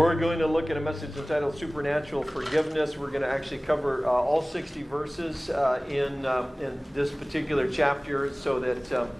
We're going to look at a message entitled Supernatural Forgiveness. We're going to actually cover uh, all 60 verses uh, in, um, in this particular chapter so that um,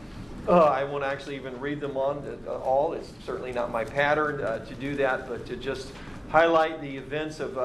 uh, I won't actually even read them on uh, all. It's certainly not my pattern uh, to do that, but to just highlight the events of, uh,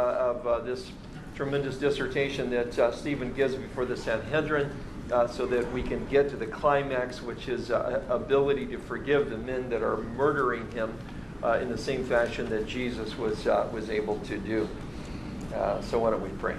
of this tremendous dissertation that Stephen gives before the Sanhedrin. so that we can get to the climax, which is ability to forgive the men that are murdering him uh, in the same fashion that Jesus was, uh, was able to do. Uh, so, why don't we pray?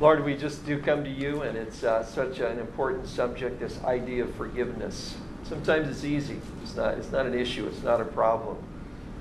Lord, we just do come to you, and it's uh, such an important subject this idea of forgiveness. Sometimes it's easy, it's not, it's not an issue, it's not a problem.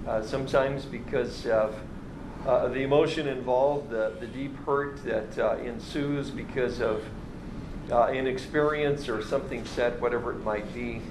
Uh, sometimes because of uh, the emotion involved, the, the deep hurt that ensues because of inexperience or something said, whatever it might be.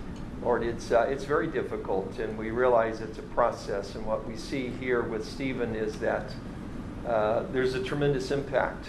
Lord, it's, uh, it's very difficult, and we realize it's a process. And what we see here with Stephen is that uh, there's a tremendous impact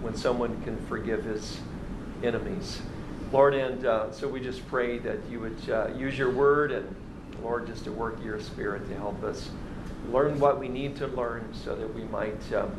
when someone can forgive his enemies. Lord, and uh, so we just pray that you would uh, use your word and, Lord, just to work your spirit to help us learn what we need to learn so that we might um,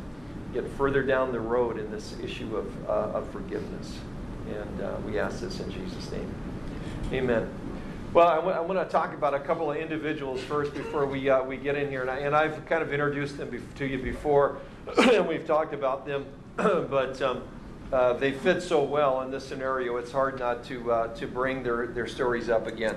get further down the road in this issue of, uh, of forgiveness. And uh, we ask this in Jesus' name. Amen. Well, I, want to talk about a couple of individuals first before we, uh, we get in here. And, I, have kind of introduced them be- to you before, and we've talked about them, but um, uh, they fit so well in this scenario, it's hard not to, uh, to bring their, their stories up again.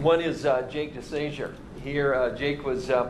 One is uh, Jake DeShazer. Here, uh, Jake was uh,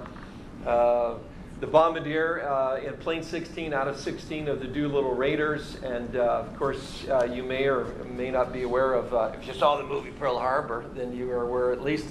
the bombardier uh, in plane 16 out of 16 of the Doolittle Raiders. And uh, of course, uh, you may or may not be aware of, uh, if you saw the movie Pearl Harbor, then you are aware at least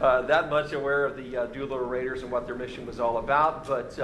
uh, that much aware of the uh, Doolittle Raiders and what their mission was all about. But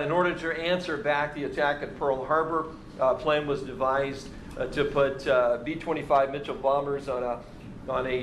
in order to answer back the attack at Pearl Harbor, a plan was devised to put B 25 Mitchell bombers on a, on a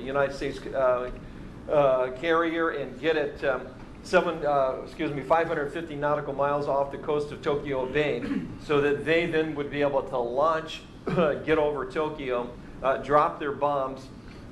United States carrier and get it. Um, seven, uh, excuse me, 550 nautical miles off the coast of Tokyo Bay, so that they then would be able to launch, get over Tokyo, uh, drop their bombs.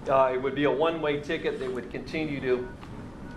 Uh, it would be a one-way ticket. They would continue to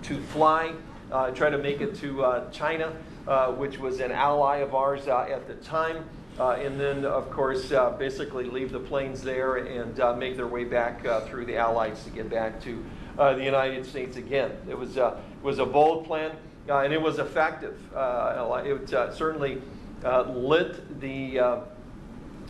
to fly, uh, try to make it to uh, China, uh, which was an ally of ours at the time. and then, of course, basically leave the planes there and make their way back through the Allies to get back to the United States again. It was was a bold plan, uh, and it was effective. Uh, it uh, certainly uh, lit the, uh,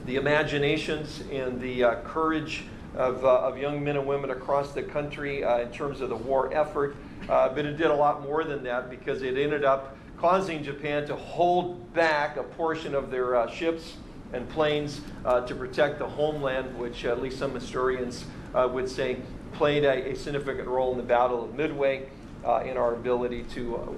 the imaginations and the courage of, of young men and women across the country in terms of the war effort. but it did a lot more than that because it ended up causing Japan to hold back a portion of their uh, ships and planes uh, to protect the homeland, which at least some historians uh, would say played a, a, significant role in the Battle of Midway uh, in our ability to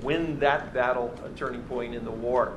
win that battle, a turning point in the war.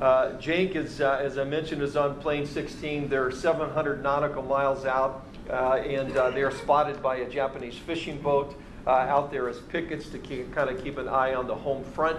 Uh, Jake, is, uh, as I mentioned, is on plane 16. They're 700 nautical miles out, uh, and uh, they are spotted by a Japanese fishing boat uh, out there as pickets to keep, kind of keep an eye on the home front.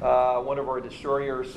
one of our destroyers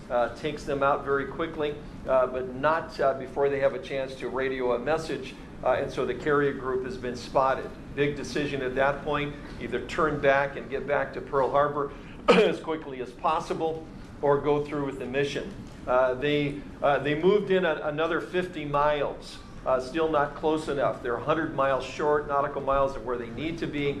takes them out very quickly, but not before they have a chance to radio a message uh, and so the carrier group has been spotted. Big decision at that point either turn back and get back to Pearl Harbor as quickly as possible or go through with the mission. Uh, they, uh, they moved in a, another 50 miles. Uh, still not close enough. They're 100 miles short, nautical miles of where they need to be.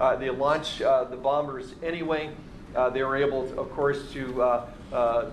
Uh, they launched uh, the bombers anyway. they were able, to, of course, to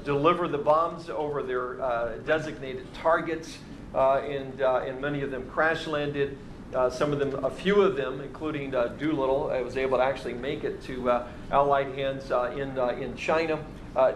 deliver the bombs over their designated targets and, uh, and many of them crash landed. Uh, some of them, a few of them, including uh, Doolittle, I was able to actually make it to uh, Allied hands uh, in, in China.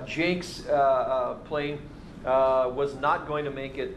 Jake's plane was not going to make it.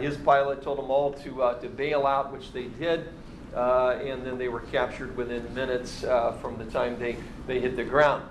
his pilot told them all to, to bail out, which they did. and then they were captured within minutes from the time they, they hit the ground.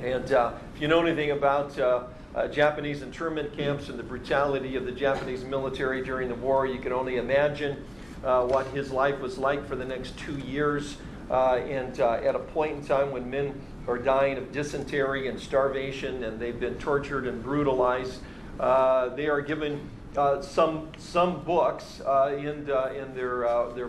And if you know anything about uh, Japanese internment camps and the brutality of the Japanese military during the war. You can only imagine uh, what his life was like for the next two years. Uh, and uh, at a point in time when men are dying of dysentery and starvation and they've been tortured and brutalized, uh, they are given uh, some, some books in, in their, their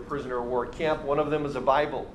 prisoner of war camp. One of them is a Bible.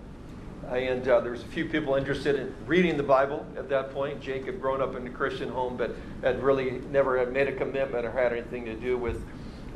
And uh, there's a few people interested in reading the Bible at that point. Jake had grown up in a Christian home, but had really never had made a commitment or had anything to do with,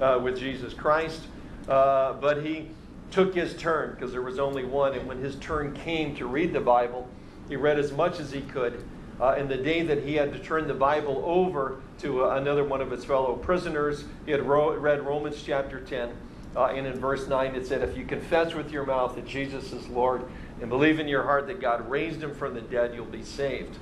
uh, with Jesus Christ. Uh, but he took his turn because there was only one. And when his turn came to read the Bible, he read as much as he could. Uh, and the day that he had to turn the Bible over to uh, another one of his fellow prisoners, he had ro- read Romans chapter 10. Uh, and in verse 9, it said, If you confess with your mouth that Jesus is Lord and believe in your heart that God raised him from the dead, you'll be saved.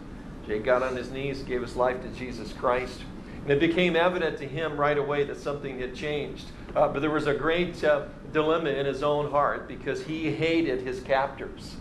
Jake got on his knees, gave his life to Jesus Christ. And it became evident to him right away that something had changed. Uh, but there was a great uh, dilemma in his own heart because he hated his captors.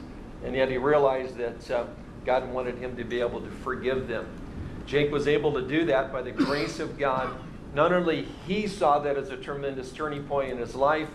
And yet he realized that uh, God wanted him to be able to forgive them. Jake was able to do that by the grace of God. Not only he saw that as a tremendous turning point in his life,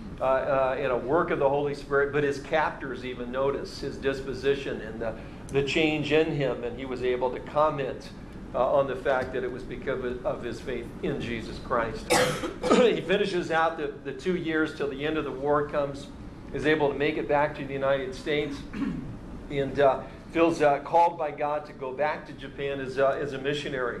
uh, uh, in a work of the Holy Spirit, but his captors even noticed his disposition and the, the change in him, and he was able to comment uh, on the fact that it was because of his faith in Jesus Christ. he finishes out the, the two years till the end of the war comes, is able to make it back to the United States, and uh, feels uh, called by God to go back to Japan as, as a missionary.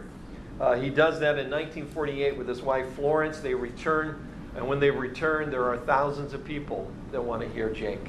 Uh, he does that in 1948 with his wife Florence. They return, and when they return, there are thousands of people that want to hear Jake.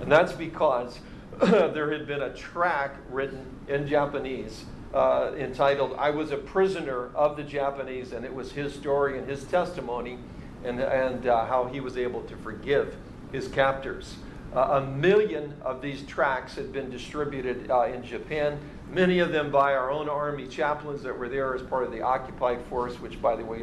And that's because there had been a track written in Japanese uh, entitled I Was a Prisoner of the Japanese, and it was his story and his testimony and, and uh, how he was able to forgive his captors. Uh, a million of these tracts had been distributed uh, in Japan, many of them by our own army chaplains that were there as part of the occupied force, which, by the way,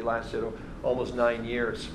lasted almost nine years.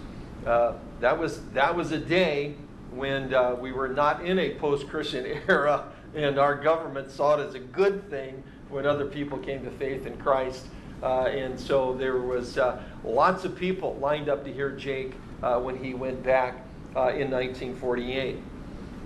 Uh, that, was, that was a day when uh, we were not in a post Christian era, and our government saw it as a good thing when other people came to faith in Christ. Uh, and so there was uh, lots of people lined up to hear Jake uh, when he went back in 1948.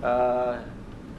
Uh,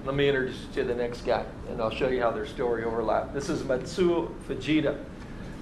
let me introduce you to the next guy, and I'll show you how their story overlaps. This is Mitsuo Fuchida,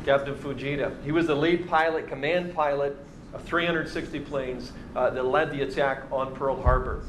Captain Fuchida. He was the lead pilot, command pilot of 360 planes uh, that led the attack on Pearl Harbor.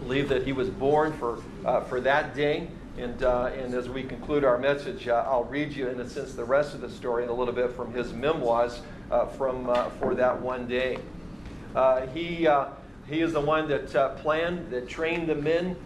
Believe that he was born for, for that day. And, uh, and as we conclude our message, uh, I'll read you, in a sense, the rest of the story and a little bit from his memoirs uh, from, uh, for that one day. Uh, he, uh, he is the one that planned, that trained the men.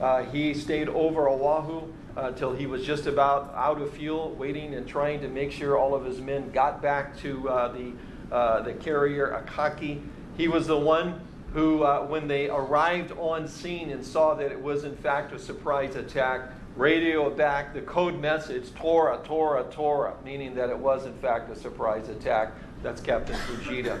he stayed over Oahu until he was just about out of fuel, waiting and trying to make sure all of his men got back to the, the carrier Akagi. He was the one who, when they arrived on scene and saw that it was in fact a surprise attack, radioed back the code message Tora, Tora, Tora, meaning that it was in fact a surprise attack. That's Captain Fuchida.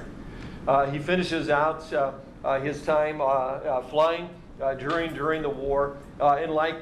Uh, he finishes out uh, uh, his time uh, uh, flying uh, during, during the war. and like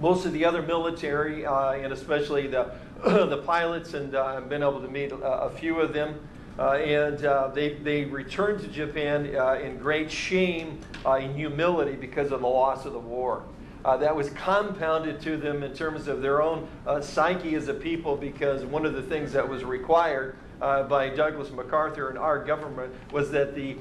most of the other military, and especially the, the pilots, and I've been able to meet a few of them, and they, they returned to Japan in great shame and humility because of the loss of the war uh, that was compounded to them in terms of their own uh, psyche as a people because one of the things that was required uh, by Douglas MacArthur and our government was that the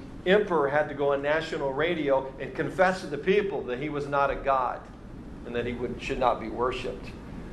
emperor had to go on national radio and confess to the people that he was not a god and that he would, should not be worshipped.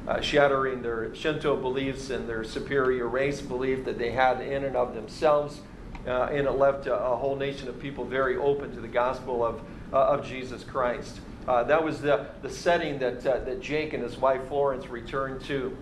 Uh, shattering their Shinto beliefs and their superior race belief that they had in and of themselves. Uh, and it left a, a, whole nation of people very open to the gospel of, uh, of Jesus Christ. Uh, that was the, the setting that, uh, that Jake and his wife Florence returned to.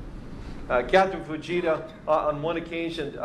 Uh, Captain Fuchida, on one occasion,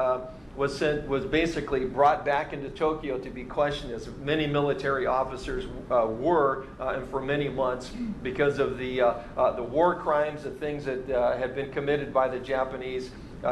was sent was basically brought back into Tokyo to be questioned, as many military officers uh, were, uh, and for many months, because of the uh, uh, the war crimes and things that had been committed by the Japanese.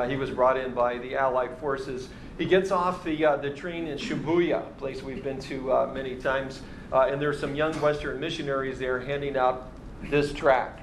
he was brought in by the Allied forces. He gets off the the train in Shibuya, a place we've been to many times. Uh, and there's some young Western missionaries there handing out this tract,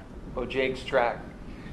Jake's tract.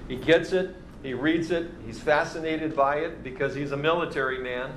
He gets it, he reads it, he's fascinated by it because he's a military man.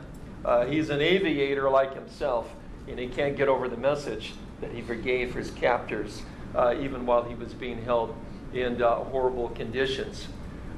Uh, he's an aviator like himself, and he can't get over the message that he forgave his captors uh, even while he was being held in uh, horrible conditions.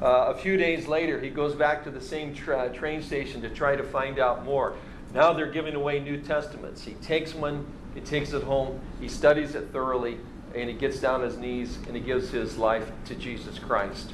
Uh, a few days later, he goes back to the same tra- train station to try to find out more. Now they're giving away New Testaments. He takes one he takes it home, he studies it thoroughly, and he gets down on his knees and he gives his life to Jesus Christ.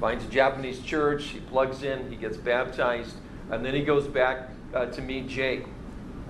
Finds a Japanese church, he plugs in, he gets baptized, and then he goes back uh, to meet Jake.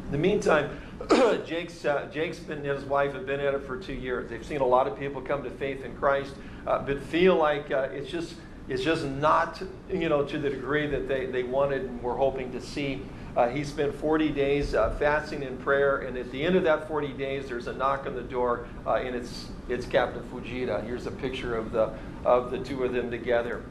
In the meantime, Jake's, uh, Jake's been and his wife have been at it for two years. They've seen a lot of people come to faith in Christ, uh, but feel like uh, it's just it's just not you know to the degree that they, they wanted and were hoping to see. Uh, he spent 40 days uh, fasting in prayer, and at the end of that 40 days, there's a knock on the door, uh, and it's it's Captain Fuchida. Here's a picture of the of the two of them together.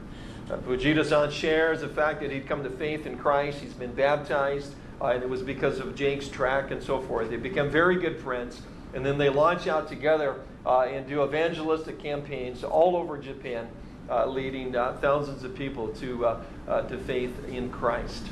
Uh, Fuchida-san shares the fact that he'd come to faith in Christ. He's been baptized, uh, and it was because of Jake's track and so forth. They become very good friends, and then they launch out together uh, and do evangelistic campaigns all over Japan, leading thousands of people to to faith in Christ.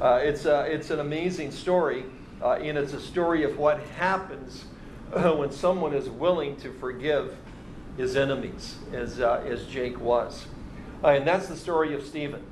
Uh, it's, uh, it's an amazing story, uh, and it's a story of what happens when someone is willing to forgive his enemies, as, uh, as Jake was. Uh, and that's the story of Stephen.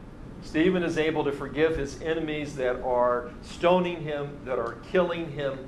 Stephen is able to forgive his enemies that are stoning him, that are killing him.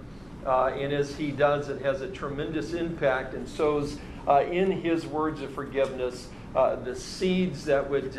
Uh, and as he does, it has a tremendous impact and sows in his words of forgiveness the seeds that would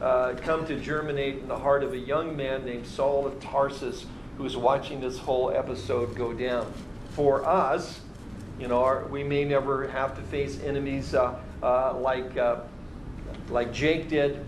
uh, come to germinate in the heart of a young man named Saul of Tarsus who's watching this whole episode go down. For us, you know, our, we may never have to face enemies uh, uh, like, uh, like Jake did,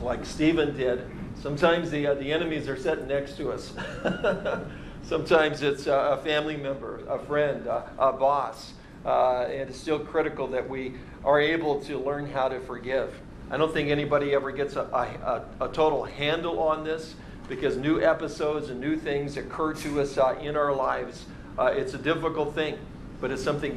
like Stephen did. Sometimes the, uh, the enemies are sitting next to us. Sometimes it's a family member, a friend, a boss. Uh, and it's still critical that we are able to learn how to forgive. I don't think anybody ever gets a, a, a total handle on this because new episodes and new things occur to us uh, in our lives. Uh, it's a difficult thing, but it's something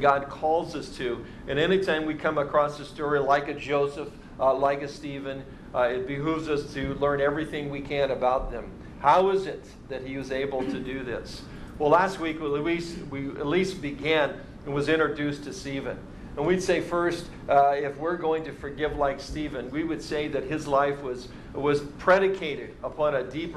God calls us to. And anytime we come across a story like a Joseph, uh, like a Stephen, uh, it behooves us to learn everything we can about them. How is it that he was able to do this? Well, last week least, we at least began and was introduced to Stephen. And we'd say first, uh, if we're going to forgive like Stephen, we would say that his life was, was predicated upon a deep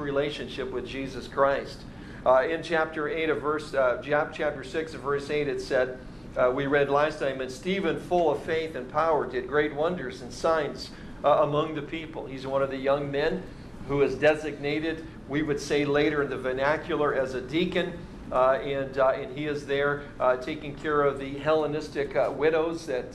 relationship with Jesus Christ. Uh, in chapter 8 of verse, uh, chapter 6 of verse 8, it said, uh, we read last time, and Stephen, full of faith and power, did great wonders and signs uh, among the people. He's one of the young men who is designated, we would say later in the vernacular, as a deacon. Uh, and, uh, and he is there uh, taking care of the Hellenistic widows that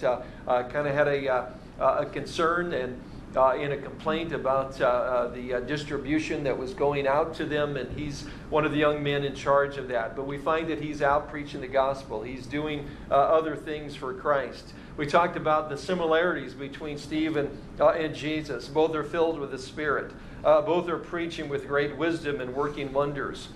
kind of had a, a concern and uh, in a complaint about uh, uh, the distribution that was going out to them, and he's one of the young men in charge of that. But we find that he's out preaching the gospel, he's doing other things for Christ. We talked about the similarities between Stephen and Jesus. Both are filled with the Spirit, both are preaching with great wisdom and working wonders.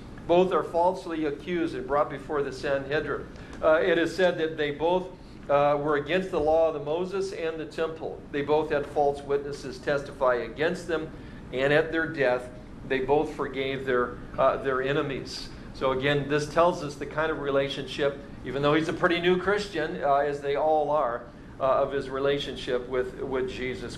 Both are falsely accused and brought before the Sanhedrin. Uh, it is said that they both uh, were against the law of the Moses and the temple. They both had false witnesses testify against them, and at their death, they both forgave their, uh, their enemies. So, again, this tells us the kind of relationship, even though he's a pretty new Christian, uh, as they all are, uh, of his relationship with, with Jesus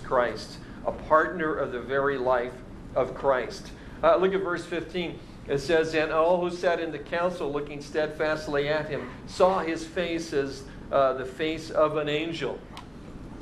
Christ, a partner of the very life of Christ. Uh, look at verse 15. It says, And all who sat in the council, looking steadfastly at him, saw his face as uh, the face of an angel.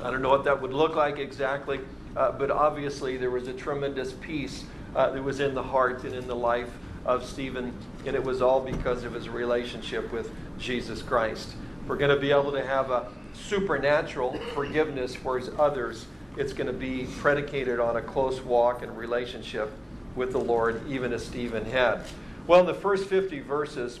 I don't know what that would look like exactly, uh, but obviously there was a tremendous peace uh, that was in the heart and in the life of Stephen, and it was all because of his relationship with Jesus Christ. We're going to be able to have a supernatural forgiveness for others, it's going to be predicated on a close walk and relationship with the Lord, even as Stephen had. Well, in the first 50 verses,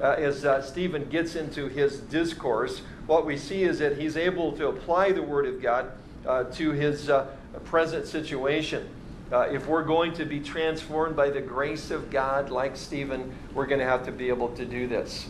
uh, as uh, Stephen gets into his discourse, what we see is that he's able to apply the Word of God uh, to his uh, present situation. Uh, if we're going to be transformed by the grace of God, like Stephen, we're going to have to be able to do this.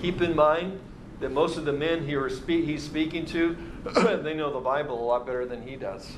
Keep in mind that most of the men he spe- he's speaking to, they know the Bible a lot better than he does.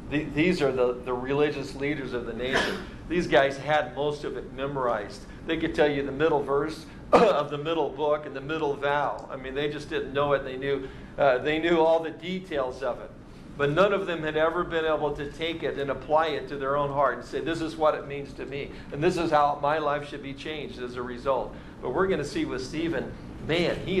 The, these are the, the religious leaders of the nation. These guys had most of it memorized. They could tell you the middle verse of the middle book and the middle vow. I mean, they just didn't know it. They knew, uh, they knew all the details of it. but none of them had ever been able to take it and apply it to their own heart and say, This is what it means to me, and this is how my life should be changed as a result. But we're going to see with Stephen, man, he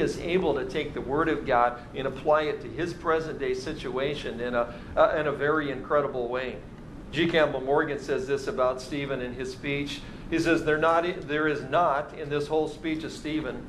is able to take the Word of God and apply it to his present day situation in a, uh, in a very incredible way. G. Campbell Morgan says this about Stephen in his speech. He says, there, not, there is not in this whole speech of Stephen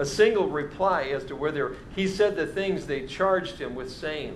a single reply as to whether he said the things they charged him with saying.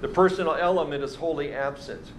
The personal element is wholly absent.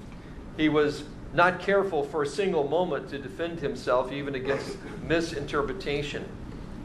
He was not careful for a single moment to defend himself even against misinterpretation.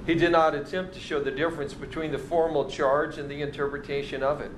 He did not attempt to show the difference between the formal charge and the interpretation of it.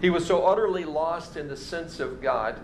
He was so utterly lost in the sense of God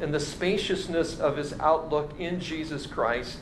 and the spaciousness of his outlook in Jesus Christ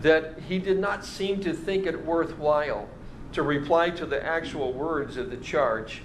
that he did not seem to think it worthwhile to reply to the actual words of the charge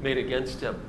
made against him.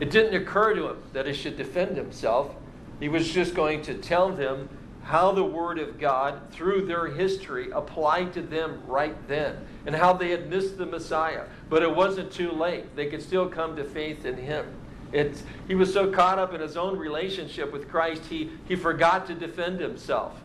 It didn't occur to him that he should defend himself. He was just going to tell them how the Word of God, through their history, applied to them right then and how they had missed the Messiah. But it wasn't too late. They could still come to faith in Him. It's, he was so caught up in his own relationship with Christ, he, he forgot to defend himself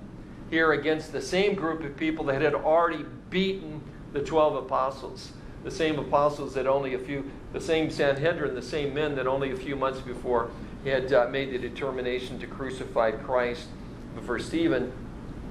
here against the same group of people that had already beaten the 12 apostles. The same apostles that only a few, the same Sanhedrin, the same men that only a few months before had uh, made the determination to crucify Christ. But for Stephen,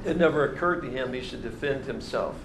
it never occurred to him he should defend himself.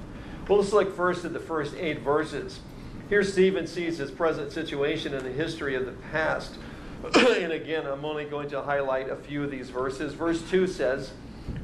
Well, let's look first at the first eight verses. Here, Stephen sees his present situation in the history of the past. and again, I'm only going to highlight a few of these verses. Verse 2 says,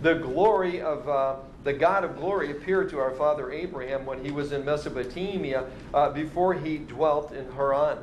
The glory of uh, the God of glory appeared to our father Abraham when he was in Mesopotamia uh, before he dwelt in Haran,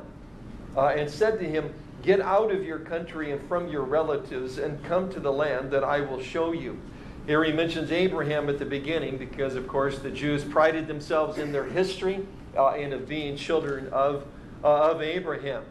uh, and said to him, Get out of your country and from your relatives and come to the land that I will show you. Here he mentions Abraham at the beginning because, of course, the Jews prided themselves in their history uh, and of being children of, uh, of Abraham.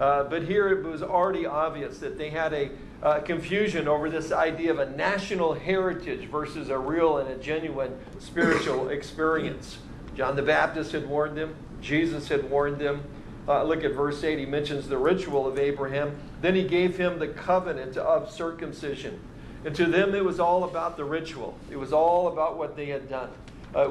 Uh, but here it was already obvious that they had a uh, confusion over this idea of a national heritage versus a real and a genuine spiritual experience. John the Baptist had warned them, Jesus had warned them. Uh, look at verse 8. He mentions the ritual of Abraham. Then he gave him the covenant of circumcision. And to them, it was all about the ritual, it was all about what they had done. Uh, it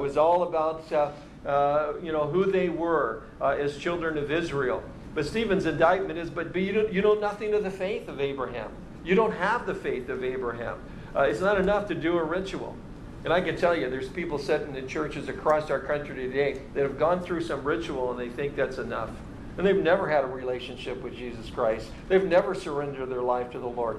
was all about uh, uh, you know, who they were uh, as children of Israel. But Stephen's indictment is, but, but you, don't, you know nothing of the faith of Abraham. You don't have the faith of Abraham. Uh, it's not enough to do a ritual. And I can tell you, there's people sitting in churches across our country today that have gone through some ritual and they think that's enough. And they've never had a relationship with Jesus Christ. They've never surrendered their life to the Lord.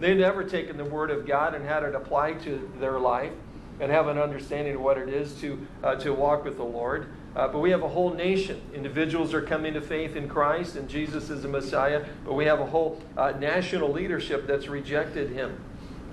They've never taken the Word of God and had it applied to their life and have an understanding of what it is to, uh, to walk with the Lord. Uh, but we have a whole nation. Individuals are coming to faith in Christ and Jesus is the Messiah, but we have a whole uh, national leadership that's rejected him.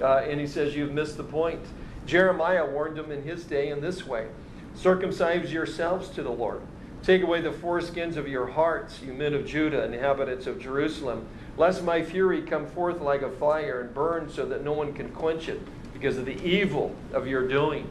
Uh, and he says, You've missed the point. Jeremiah warned them in his day in this way Circumcise yourselves to the Lord. Take away the foreskins of your hearts, you men of Judah, and inhabitants of Jerusalem, lest my fury come forth like a fire and burn so that no one can quench it because of the evil of your doing.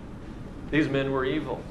These men were evil.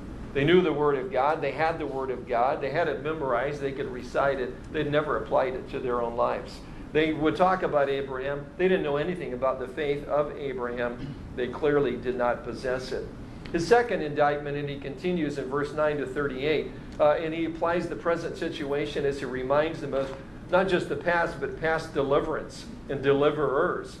They knew the Word of God. They had the Word of God. They had it memorized. They could recite it. They'd never applied it to their own lives. They would talk about Abraham. They didn't know anything about the faith of Abraham. They clearly did not possess it. His second indictment, and he continues in verse 9 to 38, uh, and he applies the present situation as he reminds them of not just the past, but past deliverance and deliverers.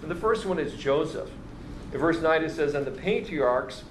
And the first one is Joseph. In verse 9 it says, And the patriarchs,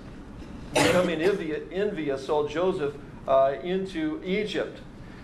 becoming envious, sold Joseph uh, into Egypt.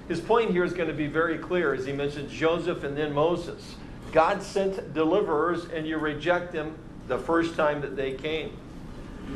His point here is going to be very clear as he mentions Joseph and then Moses. God sent deliverers, and you reject them the first time that they came.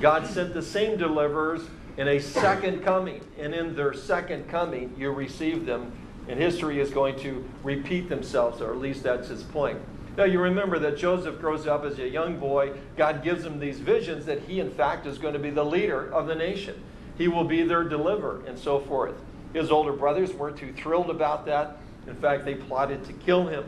God sent the same deliverers in a second coming, and in their second coming, you receive them, and history is going to repeat themselves, or at least that's his point. Now, you remember that Joseph grows up as a young boy. God gives him these visions that he, in fact, is going to be the leader of the nation. He will be their deliverer, and so forth. His older brothers weren't too thrilled about that. In fact, they plotted to kill him.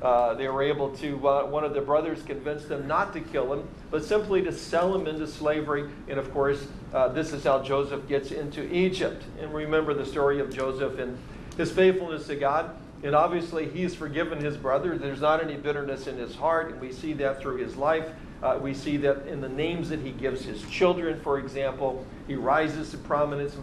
Uh, they were able to, uh, one of the brothers convinced them not to kill him, but simply to sell him into slavery. And of course, uh, this is how Joseph gets into Egypt. And remember the story of Joseph and his faithfulness to God. And obviously he's forgiven his brother. There's not any bitterness in his heart, and we see that through his life. Uh, we see that in the names that he gives his children, for example. He rises to prominence in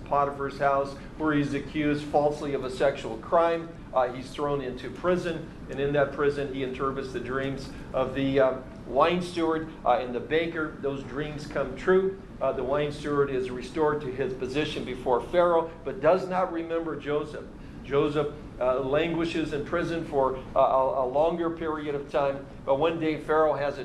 Potiphar's house, where he's accused falsely of a sexual crime. Uh, he's thrown into prison, and in that prison, he interprets the dreams of the uh, wine steward uh, and the baker. Those dreams come true. Uh, the wine steward is restored to his position before Pharaoh, but does not remember Joseph. Joseph uh, languishes in prison for uh, a, a, longer period of time. But one day Pharaoh has a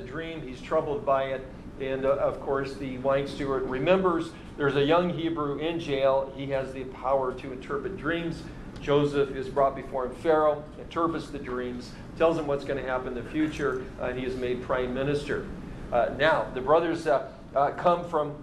dream. He's troubled by it. And uh, of course, the wine steward remembers there's a young Hebrew in jail. He has the power to interpret dreams. Joseph is brought before him. Pharaoh interprets the dreams, tells him what's going to happen in the future, uh, and he is made prime minister. Uh, now, the brothers uh, come from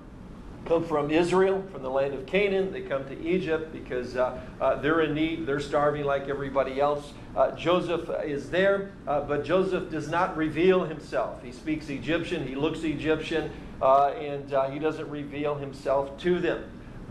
come from Israel, from the land of Canaan. They come to Egypt because uh, uh, they're in need. They're starving like everybody else. Uh, Joseph is there, uh, but Joseph does not reveal himself. He speaks Egyptian, he looks Egyptian, uh, and uh, he doesn't reveal himself to them.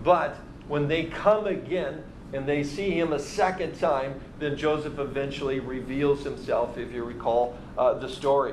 But when they come again, and they see him a second time, then Joseph eventually reveals himself, if you recall the story.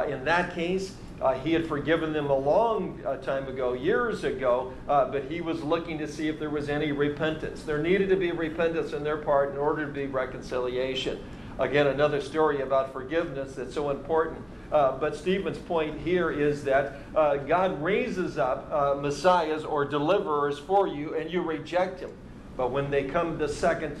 In that case, uh, he had forgiven them a long uh, time ago, years ago, uh, but he was looking to see if there was any repentance. There needed to be repentance on their part in order to be reconciliation. Again, another story about forgiveness that's so important. Uh, but Stephen's point here is that uh, God raises up uh, messiahs or deliverers for you, and you reject him. But when they come the second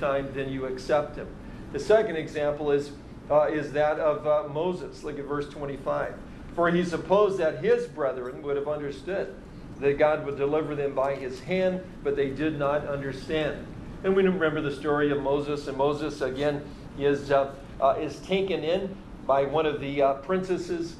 time, then you accept him. The second example is, is that of Moses. Look at verse 25. For he supposed that his brethren would have understood that God would deliver them by his hand, but they did not understand. And we remember the story of Moses, and Moses again is, uh, uh, is taken in by one of the uh, princesses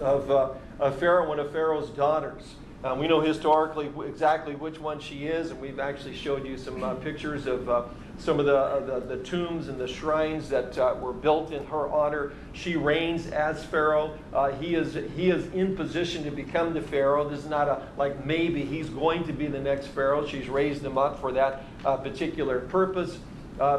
of, uh, of Pharaoh, one of Pharaoh's daughters. Um, we know historically exactly which one she is, and we've actually showed you some uh, pictures of uh, some of the, uh, the, the, tombs and the shrines that uh, were built in her honor. She reigns as Pharaoh. Uh, he, is, he is in position to become the Pharaoh. This is not a like maybe he's going to be the next Pharaoh. She's raised him up for that uh, particular purpose. Uh,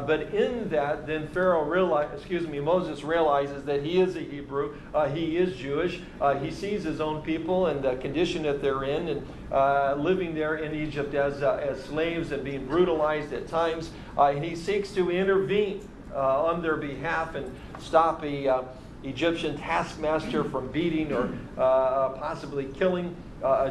but in that, then Pharaoh realize, excuse me, Moses realizes that he is a Hebrew. Uh, he is Jewish. Uh, he sees his own people and the condition that they're in, and uh, living there in Egypt as uh, as slaves and being brutalized at times. Uh, and he seeks to intervene on their behalf and stop a Egyptian taskmaster from beating or possibly killing a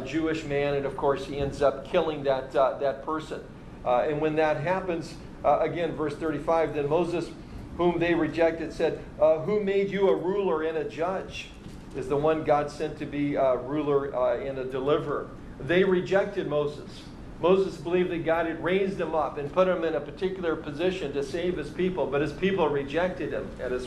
Jewish man. And of course, he ends up killing that that person. and when that happens. Uh, again, verse 35 Then Moses, whom they rejected, said, uh, Who made you a ruler and a judge? Is the one God sent to be a ruler uh, and a deliverer. They rejected Moses. Moses believed that God had raised him up and put him in a particular position to save his people, but his people rejected him at his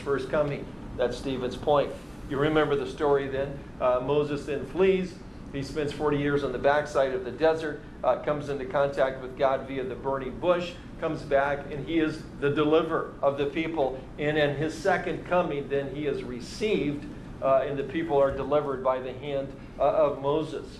first coming. That's Stephen's point. You remember the story then. Uh, Moses then flees. He spends 40 years on the backside of the desert, uh, comes into contact with God via the burning bush, comes back, and he is the deliverer of the people. And in his second coming, then he is received, uh, and the people are delivered by the hand uh, of Moses.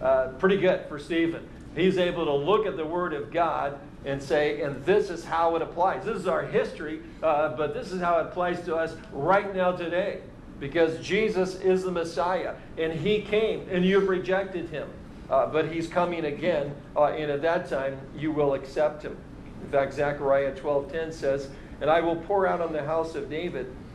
Uh, pretty good for Stephen. He's able to look at the Word of God and say, and this is how it applies. This is our history, uh, but this is how it applies to us right now today because Jesus is the Messiah, and He came, and you've rejected Him. Uh, but He's coming again, uh, and at that time you will accept Him. In fact, Zechariah 12:10 says, "And I will pour out on the house of David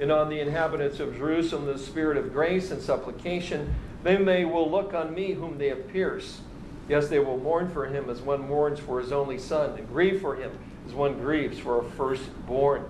and on the inhabitants of Jerusalem the spirit of grace and supplication. Then they will look on me whom they have pierced. Yes, they will mourn for him as one mourns for his only son, and grieve for him as one grieves for a firstborn."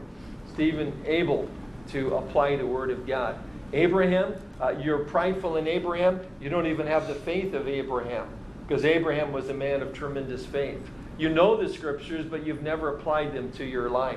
Stephen able to apply the word of God. Abraham, uh, you're prideful in Abraham. You don't even have the faith of Abraham because Abraham was a man of tremendous faith. You know the scriptures, but you've never applied them to your life.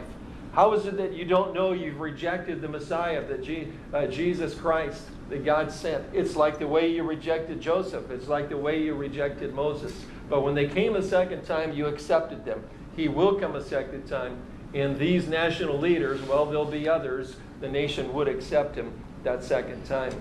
How is it that you don't know you've rejected the Messiah, that Je- uh, Jesus Christ, that God sent? It's like the way you rejected Joseph. It's like the way you rejected Moses. But when they came a second time, you accepted them. He will come a second time. And these national leaders, well, there'll be others, the nation would accept him that second time.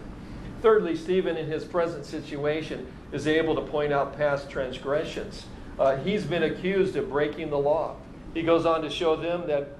Thirdly, Stephen, in his present situation, is able to point out past transgressions. Uh, he's been accused of breaking the law. He goes on to show them that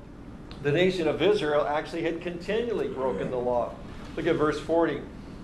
the nation of Israel actually had continually broken the law. Look at verse 40.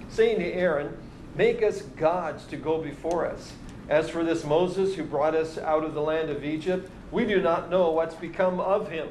Saying to Aaron, Make us gods to go before us. As for this Moses who brought us out of the land of Egypt, we do not know what's become of him.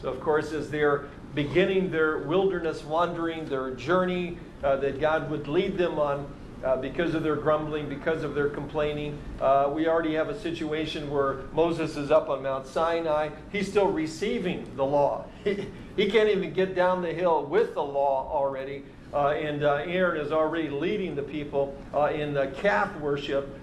So, of course, as they're beginning their wilderness wandering, their journey uh, that God would lead them on, uh, because of their grumbling, because of their complaining. Uh, we already have a situation where Moses is up on Mount Sinai. He's still receiving the law. He, he can't even get down the hill with the law already. Uh, and uh, Aaron is already leading the people uh, in the calf worship,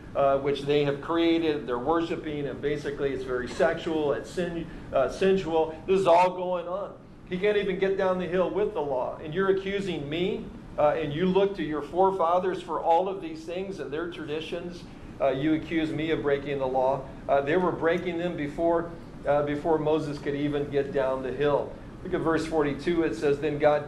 uh, which they have created. They're worshiping, and basically it's very sexual, it's sensual. This is all going on. He can't even get down the hill with the law. And you're accusing me uh, and you look to your forefathers for all of these things and their traditions, uh, you accuse me of breaking the law. Uh, they were breaking them before, uh, before Moses could even get down the hill. Look at verse 42. It says, Then God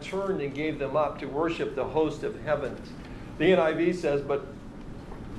turned and gave them up to worship the host of heavens. The NIV says, But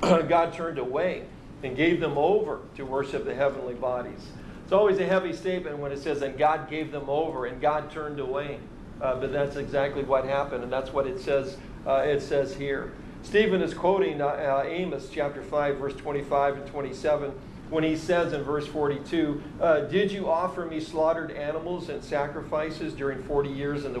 God turned away and gave them over to worship the heavenly bodies. It's always a heavy statement when it says, And God gave them over and God turned away. Uh, but that's exactly what happened, and that's what it says. Uh, it says here. Stephen is quoting uh, uh Amos chapter five, verse twenty-five and twenty-seven, when he says in verse forty-two, uh, "Did you offer me slaughtered animals and sacrifices during forty years in the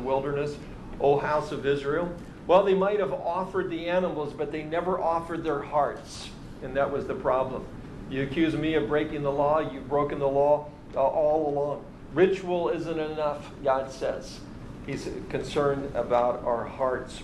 wilderness, O house of Israel?" Well, they might have offered the animals, but they never offered their hearts, and that was the problem. You accuse me of breaking the law. You've broken the law uh, all along. Ritual isn't enough, God says. He's concerned about our hearts.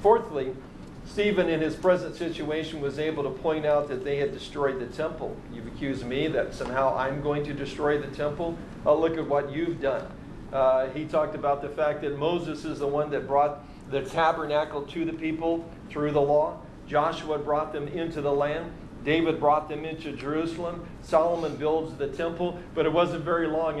Fourthly, Stephen, in his present situation, was able to point out that they had destroyed the temple. You've accused me that somehow I'm going to destroy the temple. Look at what you've done. Uh, he talked about the fact that Moses is the one that brought the tabernacle to the people through the law. Joshua brought them into the land. David brought them into Jerusalem. Solomon builds the temple, but it wasn't very long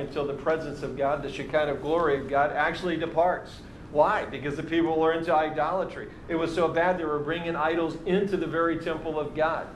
until the presence of God, the Shekinah glory of God, actually departs. Why? Because the people were into idolatry. It was so bad they were bringing idols into the very temple of God.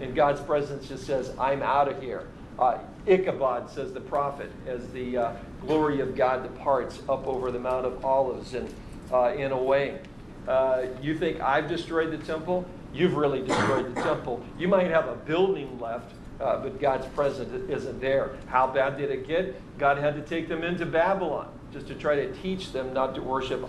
And God's presence just says, I'm out of here. Uh, Ichabod, says the prophet, as the uh, glory of God departs up over the Mount of Olives and uh, in a way. Uh, you think I've destroyed the temple? You've really destroyed the temple. You might have a building left, uh, but God's presence isn't there. How bad did it get? God had to take them into Babylon just to try to teach them not to worship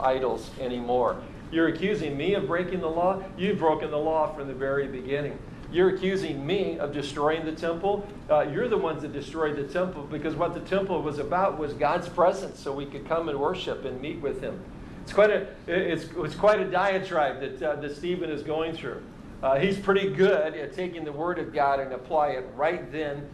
idols anymore. You're accusing me of breaking the law? You've broken the law from the very beginning. You're accusing me of destroying the temple. Uh, you're the ones that destroyed the temple because what the temple was about was God's presence so we could come and worship and meet with Him. It's quite a, it's, it's quite a diatribe that, uh, that Stephen is going through. Uh, he's pretty good at taking the Word of God and apply it right then,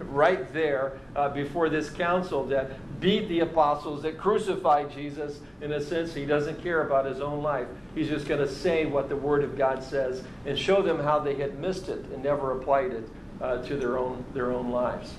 right there, uh, before this council that beat the apostles, that crucified Jesus. In a sense, he doesn't care about his own life. He's just going to say what the Word of God says and show them how they had missed it and never applied it uh, to their own, their own lives.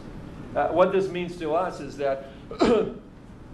Uh, what this means to us is that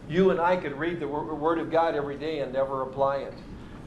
you and I could read the Word of God every day and never apply it.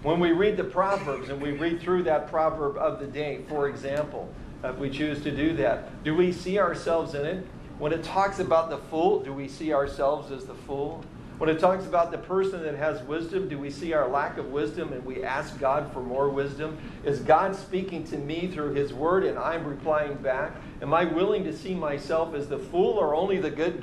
When we read the Proverbs and we read through that proverb of the day, for example, if we choose to do that, do we see ourselves in it? When it talks about the fool, do we see ourselves as the fool? When it talks about the person that has wisdom, do we see our lack of wisdom and we ask God for more wisdom? Is God speaking to me through His Word and I'm replying back? Am I willing to see myself as the fool or only the good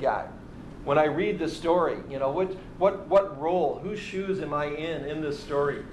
guy? When I read the story, you know, what, what, what role, whose shoes am I in in this story?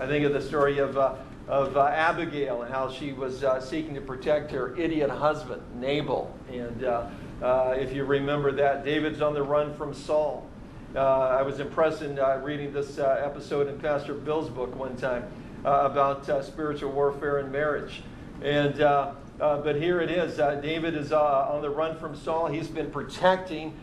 I think of the story of, uh, of uh, Abigail and how she was uh, seeking to protect her idiot husband, Nabal. And uh, uh, if you remember that, David's on the run from Saul. Uh, I was impressed in reading this episode in Pastor Bill's book one time about spiritual warfare and marriage. And but here it is. David is on the run from Saul. He's been protecting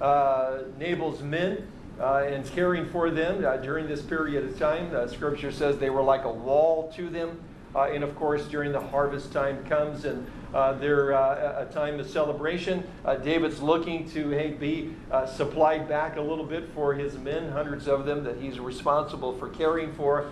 Nabal's men and caring for them uh, during this period of time. Uh, scripture says they were like a wall to them. Uh, and of course, during the harvest time comes and uh, they're uh, a time of celebration. David's looking to hey, be supplied back a little bit for his men, hundreds of them that he's responsible for caring for.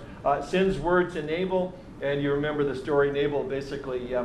sends word to Nabal, and you remember the story. Nabal basically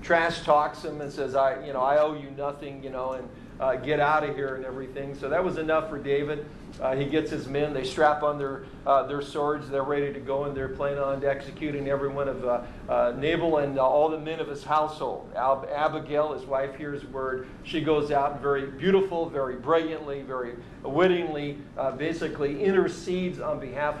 trash talks him and says, "I, you know, I owe you nothing," you know, and uh, get out of here and everything. So that was enough for David. Uh, he gets his men. They strap on their uh, their swords. They're ready to go, and they're planning on executing every one of uh, uh, Nabal and uh, all the men of his household. Ab- Abigail, his wife, hears word. She goes out very beautiful, very brilliantly, very wittingly, basically intercedes on behalf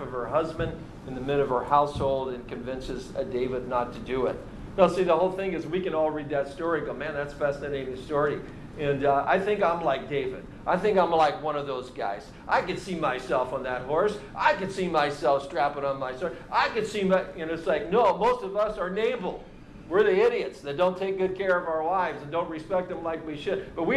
of her husband and the men of her household, and convinces David not to do it. Now, see, the whole thing is we can all read that story go, man, that's fascinating story. And uh, I think I'm like David. I think I'm like one of those guys. I could see myself on that horse. I could see myself strapping on my sword. I could see my, you know, it's like, no, most of us are Nabal. We're the idiots that don't take good care of our wives and don't respect them like we should. But we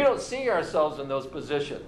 don't see ourselves in those positions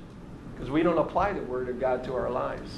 because we don't apply the Word of God to our lives.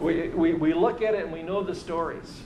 We, we, we look at it and we know the stories.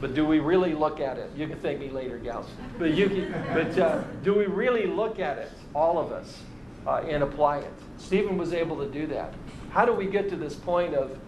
But do we really look at it? You can thank me later, gals. But, you can, but uh, do we really look at it, all of us, uh, and apply it? Stephen was able to do that. How do we get to this point of,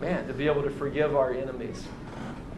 man, to be able to forgive our enemies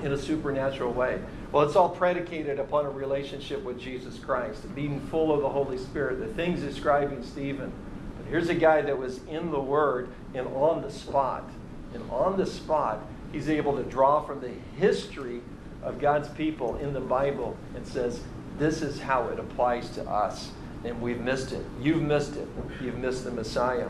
in a supernatural way? Well, it's all predicated upon a relationship with Jesus Christ, being full of the Holy Spirit, the things describing Stephen. But here's a guy that was in the Word and on the spot. And on the spot, he's able to draw from the history of God's people in the Bible and says, this is how it applies to us. And we've missed it. You've missed it. You've missed the Messiah.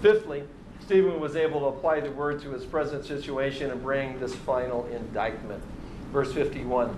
Fifthly, Stephen was able to apply the word to his present situation and bring this final indictment. Verse 51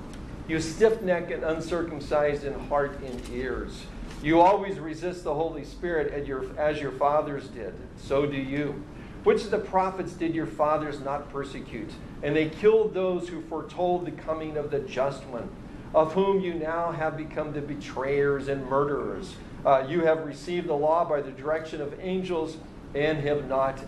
You stiff necked and uncircumcised in heart and ears. You always resist the Holy Spirit as your, as your fathers did. So do you. Which of the prophets did your fathers not persecute? And they killed those who foretold the coming of the just one, of whom you now have become the betrayers and murderers. Uh, you have received the law by the direction of angels and have not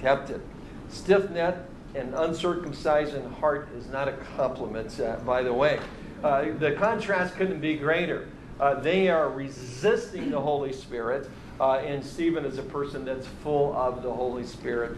kept it. Stiff necked and uncircumcised in heart is not a compliment, uh, by the way. Uh, the contrast couldn't be greater. Uh, they are resisting the Holy Spirit, uh, and Stephen is a person that's full of the Holy Spirit.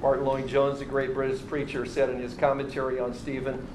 Martyn Lloyd-Jones, the great British preacher, said in his commentary on Stephen,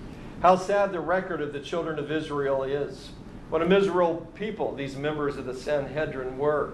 How sad the record of the children of Israel is. What a miserable people these members of the Sanhedrin were.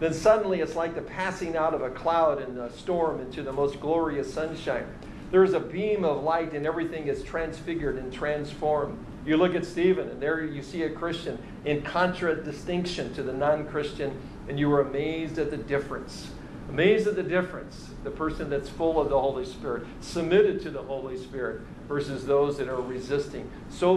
Then suddenly it's like the passing out of a cloud in a storm into the most glorious sunshine. There's a beam of light and everything is transfigured and transformed. You look at Stephen, and there you see a Christian in contradistinction to the non Christian, and you are amazed at the difference. Amazed at the difference. The person that's full of the Holy Spirit, submitted to the Holy Spirit, versus those that are resisting. So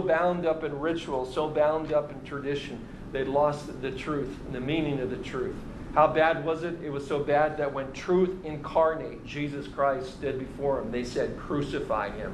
bound up in ritual, so bound up in tradition, they lost the truth and the meaning of the truth. How bad was it? It was so bad that when truth incarnate, Jesus Christ stood before them, they said, Crucify him,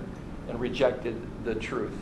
and rejected the truth.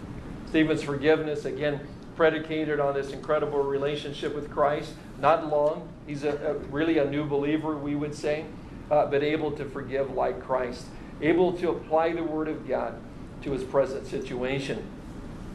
Stephen's forgiveness, again, predicated on this incredible relationship with Christ. Not long. He's a, a really a new believer, we would say, uh, but able to forgive like Christ, able to apply the Word of God to his present situation.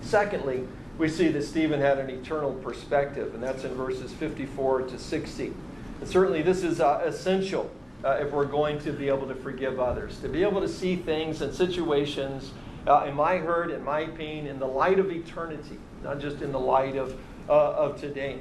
Secondly, we see that Stephen had an eternal perspective, and that's in verses 54 to 60. And certainly, this is uh, essential uh, if we're going to be able to forgive others, to be able to see things and situations uh, in my hurt, in my pain, in the light of eternity, not just in the light of, uh, of today.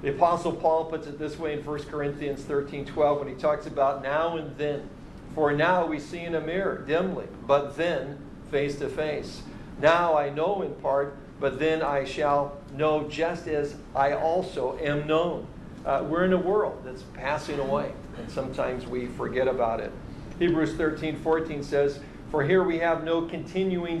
The Apostle Paul puts it this way in 1 Corinthians 13 12 when he talks about now and then. For now we see in a mirror dimly, but then face to face. Now I know in part, but then I shall know just as I also am known. Uh, we're in a world that's passing away, and sometimes we forget about it. Hebrews 13 14 says, For here we have no continuing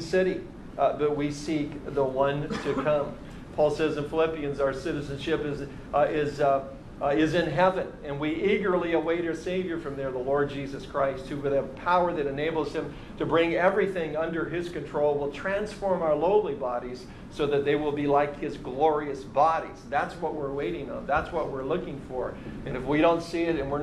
city, uh, but we seek the one to come. Paul says in Philippians, our citizenship is, uh, is, uh, uh, is in heaven, and we eagerly await our Savior from there, the Lord Jesus Christ, who, with a power that enables him to bring everything under his control, will transform our lowly bodies so that they will be like his glorious bodies. That's what we're waiting on. That's what we're looking for. And if we don't see it and we're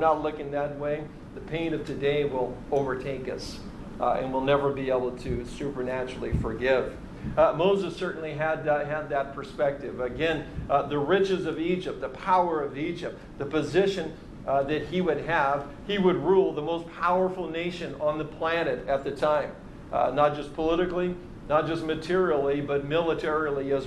not looking that way, the pain of today will overtake us, uh, and we'll never be able to supernaturally forgive. Uh, Moses certainly had, uh, had that perspective. Again, uh, the riches of Egypt, the power of Egypt, the position uh, that he would have, he would rule the most powerful nation on the planet at the time. Uh, not just politically, not just materially, but militarily as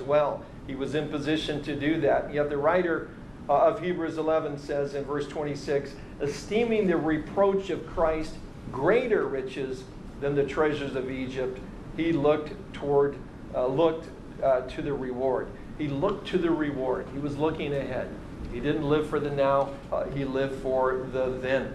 well. He was in position to do that. Yet the writer uh, of Hebrews 11 says in verse 26 esteeming the reproach of Christ greater riches than the treasures of Egypt, he looked toward, uh, looked uh, to the reward. He looked to the reward. He was looking ahead. He didn't live for the now, uh, he lived for the then.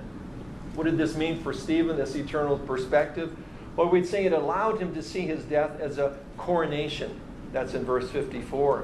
What did this mean for Stephen, this eternal perspective? Well, we'd say it allowed him to see his death as a coronation. That's in verse 54.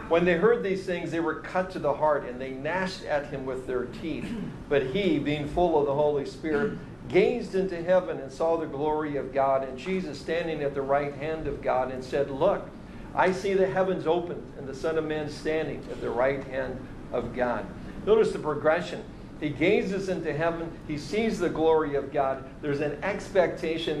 When they heard these things, they were cut to the heart, and they gnashed at him with their teeth. But he, being full of the Holy Spirit, gazed into heaven and saw the glory of God, and Jesus standing at the right hand of God, and said, Look, I see the heavens opened, and the Son of Man standing at the right hand of God. Notice the progression. He gazes into heaven. He sees the glory of God. There's an expectation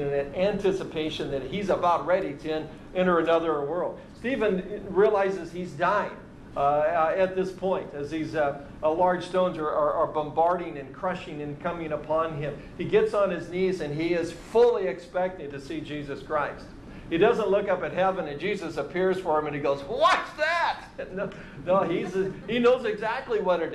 and an anticipation that he's about ready to enter another world. Stephen realizes he's dying. Uh, at this point, as these uh, uh, large stones are, are, are, bombarding and crushing and coming upon him. He gets on his knees and he is fully expecting to see Jesus Christ. He doesn't look up at heaven and Jesus appears for him and he goes, What's that? No, no he's, he knows exactly what it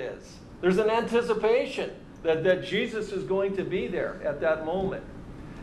is. There's an anticipation that, that Jesus is going to be there at that moment.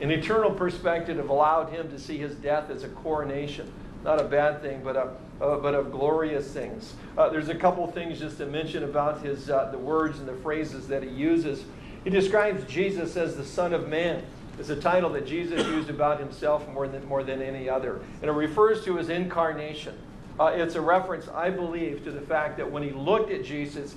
An eternal perspective allowed him to see his death as a coronation. Not a bad thing, but a, uh, but of glorious things. Uh, there's a couple things just to mention about his uh, the words and the phrases that he uses. He describes Jesus as the Son of Man. It's a title that Jesus used about himself more than more than any other, and it refers to his incarnation. Uh, it's a reference, I believe, to the fact that when he looked at Jesus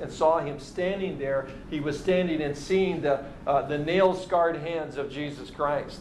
and saw him standing there, he was standing and seeing the, uh, the nail scarred hands of Jesus Christ.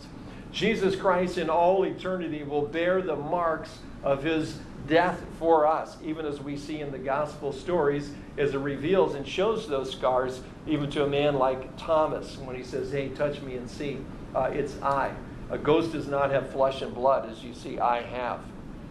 Jesus Christ in all eternity will bear the marks of his death for us, even as we see in the gospel stories, as it reveals and shows those scars, even to a man like Thomas, when he says, Hey, touch me and see. Uh, it's I. A ghost does not have flesh and blood, as you see, I have.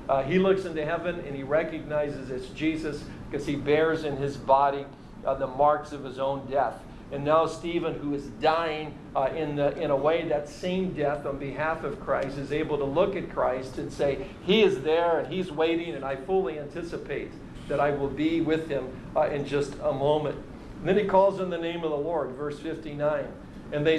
Uh, he looks into heaven and he recognizes it's Jesus because he bears in his body uh, the marks of his own death. And now Stephen, who is dying uh, in, the, in a way that same death on behalf of Christ, is able to look at Christ and say, He is there and He's waiting, and I fully anticipate that I will be with Him uh, in just a moment. And then he calls in the name of the Lord, verse 59. And they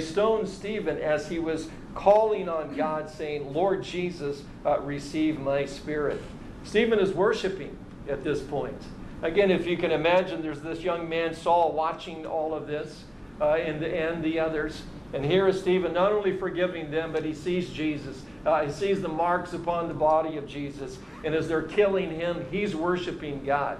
stoned Stephen as he was calling on God, saying, Lord Jesus, uh, receive my spirit. Stephen is worshiping at this point. Again, if you can imagine, there's this young man, Saul, watching all of this, uh, and, the, and the others. And here is Stephen not only forgiving them, but he sees Jesus. Uh, he sees the marks upon the body of Jesus. And as they're killing him, he's worshiping God.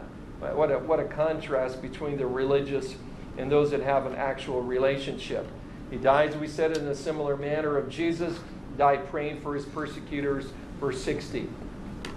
What a, what a contrast between the religious and those that have an actual relationship. He dies, we said, in a similar manner of Jesus, died praying for his persecutors, verse 60.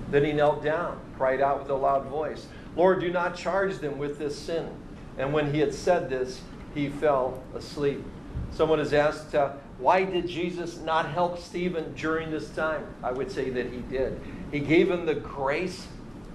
Then he knelt down, cried out with a loud voice, Lord, do not charge them with this sin. And when he had said this, he fell asleep. Someone has asked, uh, why did Jesus not help Stephen during this time? I would say that he did. He gave him the grace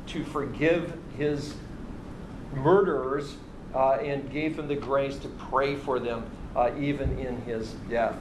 to forgive his murderers uh, and gave him the grace to pray for them uh, even in his death.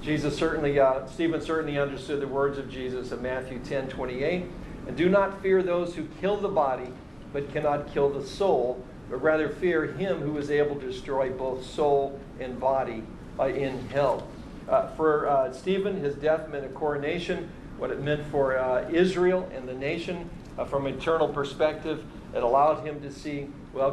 Jesus certainly, uh, Stephen certainly understood the words of Jesus in Matthew 10 28. And do not fear those who kill the body, but cannot kill the soul, but rather fear him who is able to destroy both soul and body uh, in hell. Uh, for uh, Stephen, his death meant a coronation, what it meant for uh, Israel and the nation uh, from an eternal perspective. It allowed him to see, well,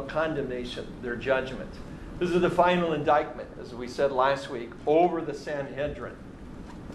condemnation, their judgment. This is the final indictment, as we said last week, over the Sanhedrin.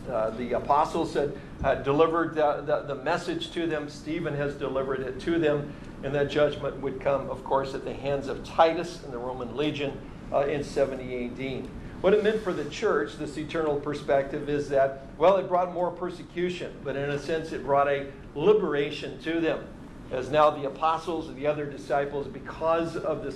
Uh, the apostles had uh, delivered the, the, the, message to them. Stephen has delivered it to them. And that judgment would come, of course, at the hands of Titus and the Roman legion uh, in 70 AD. What it meant for the church, this eternal perspective, is that, well, it brought more persecution, but in a sense, it brought a liberation to them as now the apostles and the other disciples, because of this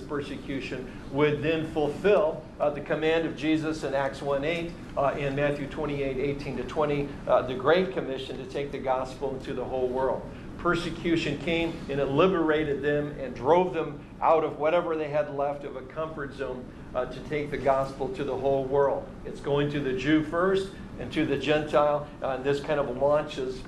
persecution, would then fulfill uh, the command of Jesus in Acts 1 8, uh, in Matthew 28 18 to 20, uh, the Great Commission to take the gospel into the whole world. Persecution came and it liberated them and drove them out of whatever they had left of a comfort zone uh, to take the gospel to the whole world. It's going to the Jew first and to the Gentile, uh, and this kind of launches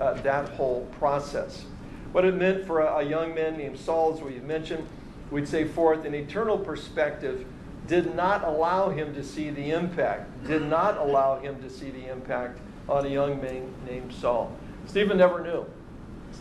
uh, that whole process. What it meant for a, a young man named Saul, as we've mentioned, we'd say fourth, an eternal perspective did not allow him to see the impact, did not allow him to see the impact on a young man named Saul. Stephen never knew.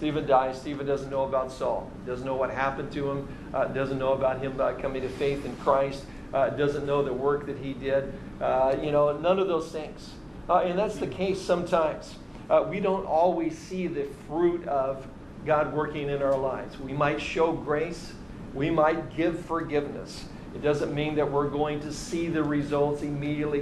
Stephen dies. Stephen doesn't know about Saul. Doesn't know what happened to him. Uh, doesn't know about him uh, coming to faith in Christ. Uh, doesn't know the work that he did. Uh, you know, none of those things. Uh, and that's the case sometimes. Uh, we don't always see the fruit of God working in our lives. We might show grace. We might give forgiveness. It doesn't mean that we're going to see the results immediately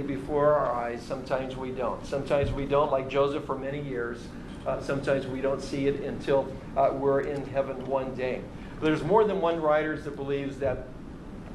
before our eyes. Sometimes we don't. Sometimes we don't, like Joseph for many years. Uh, sometimes we don't see it until uh, we're in heaven one day. There's more than one writer that believes that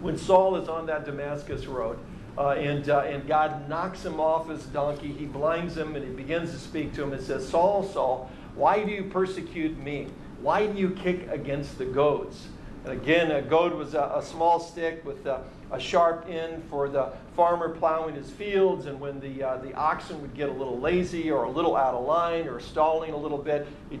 when Saul is on that Damascus road, uh, and, uh, and God knocks him off his donkey. He blinds him and he begins to speak to him and says, Saul, Saul, why do you persecute me? Why do you kick against the goads? And again, a goad was a, a small stick with a, a, sharp end for the farmer plowing his fields. And when the, uh, the oxen would get a little lazy or a little out of line or stalling a little bit, he'd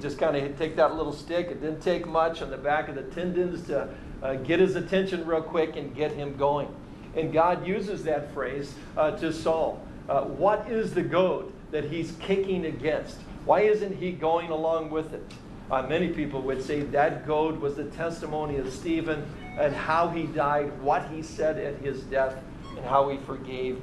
just kind of take that little stick. It didn't take much on the back of the tendons to uh, get his attention real quick and get him going. And God uses that phrase uh, to Saul. Uh, what is the goad that he's kicking against? Why isn't he going along with it? Uh, many people would say that goad was the testimony of Stephen and how he died, what he said at his death, and how he forgave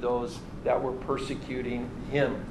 those that were persecuting him.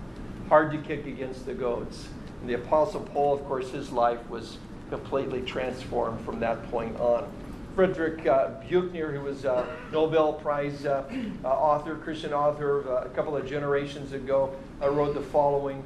Hard to kick against the goats. And the Apostle Paul, of course, his life was completely transformed from that point on. Frederick uh, Buechner, who was a Nobel Prize uh, uh, author, Christian author uh, a couple of generations ago, uh, wrote the following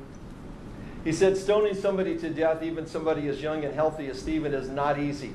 he said, Stoning somebody to death, even somebody as young and healthy as Stephen, is not easy.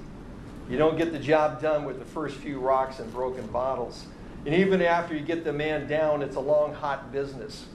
You don't get the job done with the first few rocks and broken bottles. And even after you get the man down, it's a long, hot business.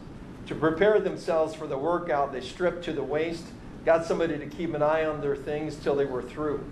To prepare themselves for the workout, they stripped to the waist, got somebody to keep an eye on their things till they were through.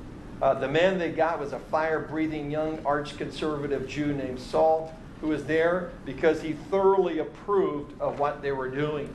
Uh, the man they got was a fire breathing young arch conservative Jew named Saul, who was there because he thoroughly approved of what they were doing.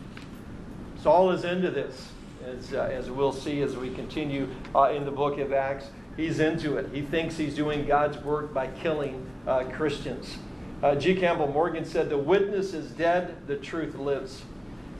Saul is into this, as, uh, as we'll see as we continue uh, in the book of Acts. He's into it. He thinks he's doing God's work by killing uh, Christians. Uh, G. Campbell Morgan said, The witness is dead, the truth lives.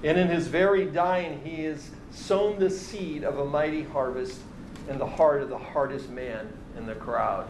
And in his very dying, he has sown the seed of a mighty harvest in the heart of the hardest man in the crowd.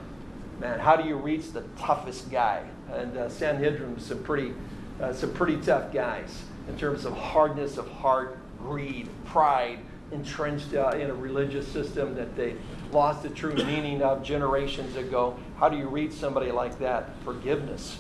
Man, how do you reach the toughest guy? And uh, Sanhedrin, some pretty, uh, some pretty tough guys in terms of hardness of heart, greed, pride, entrenched uh, in a religious system that they lost the true meaning of generations ago. How do you reach somebody like that? Forgiveness,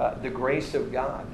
uh, the grace of God.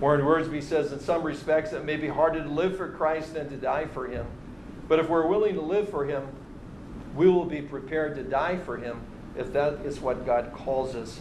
Warren Wiersbe says, in some respects, it may be harder to live for Christ than to die for Him. But if we're willing to live for Him, we will be prepared to die for Him if that is what God calls us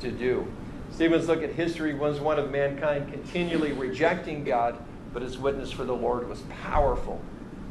to do. Stephen's look at history was one of mankind continually rejecting God, but his witness for the Lord was powerful,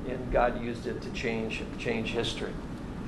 and God used it to change, change history.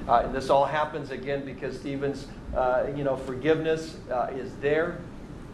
Uh, and this all happens again because Stephen's, uh, you know, forgiveness uh, is there,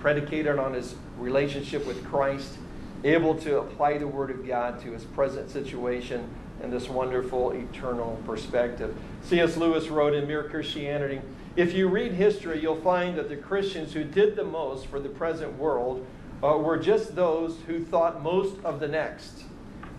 predicated on his relationship with Christ, able to apply the Word of God to his present situation and this wonderful eternal perspective. C.S. Lewis wrote in Mere Christianity if you read history, you'll find that the Christians who did the most for the present world uh, were just those who thought most of the next.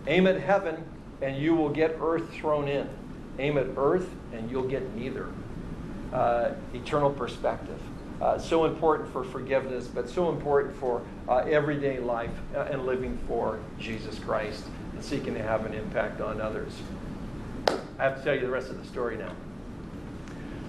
Aim at heaven, and you will get earth thrown in. Aim at earth, and you'll get neither. Uh, eternal perspective. Uh, so important for forgiveness, but so important for uh, everyday life uh, and living for Jesus Christ and seeking to have an impact on others. I have to tell you the rest of the story now.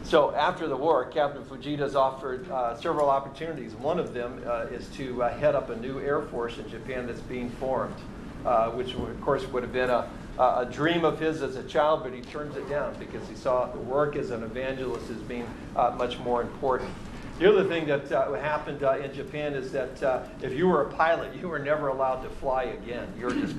So after the war, Captain Fuchida's offered uh, several opportunities. One of them uh, is to uh, head up a new air force in Japan that's being formed, uh, which of course would have been a, a dream of his as a child, but he turns it down because he saw the work as an evangelist as being much more important. The other thing that uh, happened uh, in Japan is that uh, if you were a pilot, you were never allowed to fly again. You were just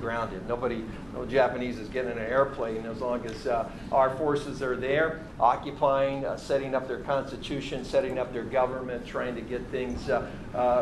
grounded. Nobody, no Japanese is getting an airplane as long as uh, our forces are there, occupying, uh, setting up their constitution, setting up their government, trying to get things uh,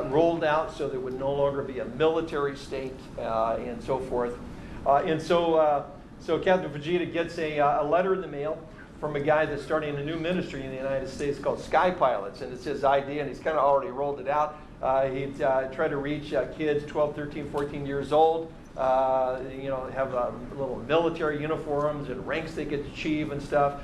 rolled out so there would no longer be a military state and so forth. and so, so Captain Fuchida gets a, a letter in the mail from a guy that's starting a new ministry in the United States called Sky Pilots, and it's his idea, and he's kind of already rolled it out. Uh, he'd uh, try to reach uh, kids 12, 13, 14 years old. Uh, you know, have uh, little military uniforms and ranks they could achieve and stuff.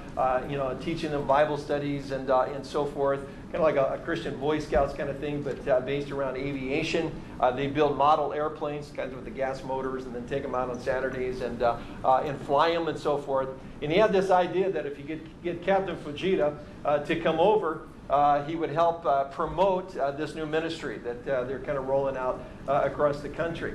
Uh, you know, teaching them Bible studies and and so forth kind of like a, a, Christian Boy Scouts kind of thing, but uh, based around aviation. Uh, they build model airplanes, kind of with the gas motors, and then take them out on Saturdays and, uh, uh and fly them and so forth. And he had this idea that if you could get Captain Fuchida uh, to come over, uh, he would help promote this new ministry that they're kind of rolling out across the country.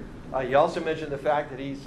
He also mentioned the fact that he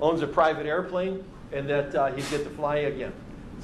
owns a private airplane and that he'd get to fly again.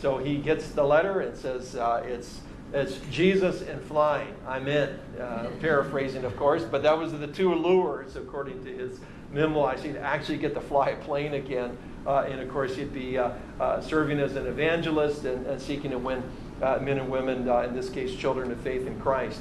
So he gets the letter and says it's it's Jesus and flying. I'm in. Uh, paraphrasing, of course, but that was the two lures, according to his memoir. He'd actually get to fly a plane again. Uh, and of course, he'd be uh, uh serving as an evangelist and, and seeking to win uh, men and women, uh, in this case, children of faith in Christ.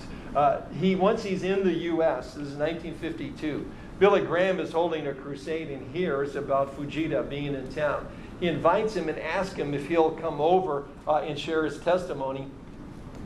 he once he's in the U.S. This is 1952. Billy Graham is holding a crusade and hears about Fuchida being in town. He invites him and asks him if he'll come over and share his testimony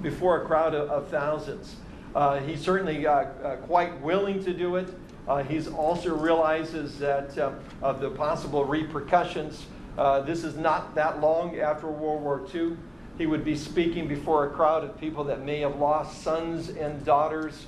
before a crowd of, of thousands. Uh, he's certainly uh, uh, quite willing to do it. Uh, he also realizes that uh, of the possible repercussions. Uh, this is not that long after World War II. He would be speaking before a crowd of people that may have lost sons and daughters,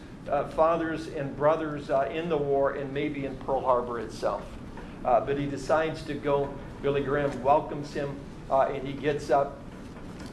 fathers and brothers in the war, and maybe in Pearl Harbor itself. but he decides to go. Billy Graham welcomes him, and he gets up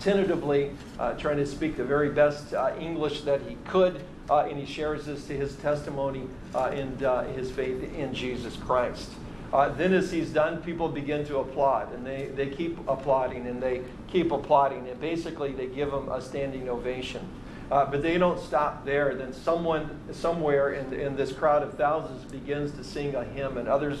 tentatively uh, trying to speak the very best uh, English that he could, uh, and he shares this to his testimony and uh, uh, his faith in Jesus Christ. Uh, then, as he's done, people begin to applaud, and they, they keep applauding and they keep applauding, and basically they give him a standing ovation. Uh, but they don't stop there. Then someone somewhere in, in this crowd of thousands begins to sing a hymn, and others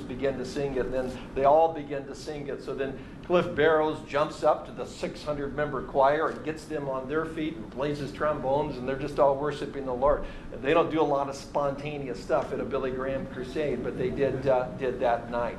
begin to sing it, and then they all begin to sing it. So then Cliff Barrows jumps up to the 600 member choir and gets them on their feet and plays his trombones, and they're just all worshiping the Lord. They don't do a lot of spontaneous stuff at a Billy Graham crusade, but they did, uh, did that night.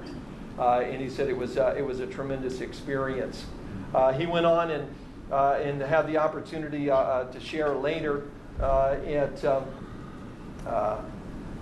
Uh, and he said it was, uh, it was a tremendous experience. Uh, he went on and and have the opportunity uh, uh, to share later at, um,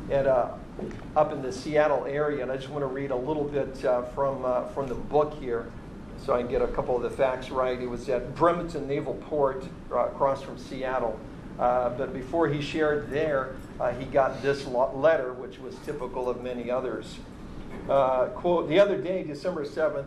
at up in the Seattle area. And I just want to read a little bit from, from the book here so I can get a couple of the facts right. He was at Bremerton Naval Port across from Seattle. Uh, but before he shared there, uh, he got this letter, which was typical of many others. Uh, quote, the other day, December 7th,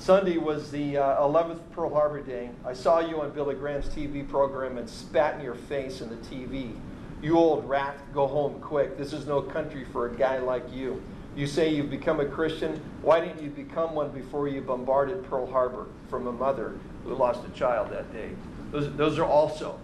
Sunday was the uh, 11th Pearl Harbor Day. I saw you on Billy Graham's TV program and spat in your face in the TV. You old rat, go home quick. This is no country for a guy like you. You say you've become a Christian. Why didn't you become one before you bombarded Pearl Harbor from a mother who lost a child that day? Those, those are also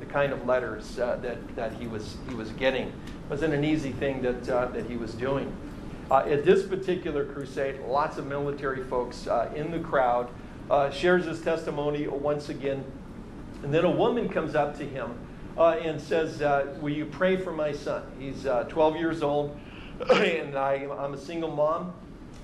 the kind of letters uh, that, that he, was, he was getting. It wasn't an easy thing that, uh, that he was doing. Uh, at this particular crusade, lots of military folks uh, in the crowd uh, shares his testimony once again. And then a woman comes up to him uh, and says, uh, Will you pray for my son? He's uh, 12 years old, and I, am a single mom,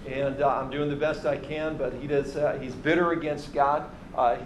and I'm doing the best I can, but he does, he's bitter against God.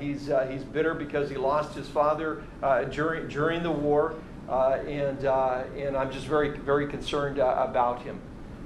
he's, he's bitter because he lost his father during, during the war, and, and I'm just very, very concerned about him.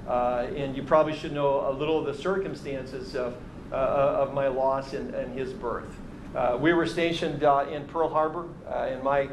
Uh, and you probably should know a little of the circumstances of, uh, of my loss and, and his birth. Uh, we were stationed uh, in Pearl Harbor in my,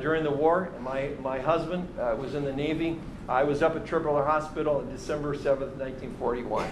during the war. My, my husband was in the Navy. I was up at Tripler Hospital on December 7th, 1941.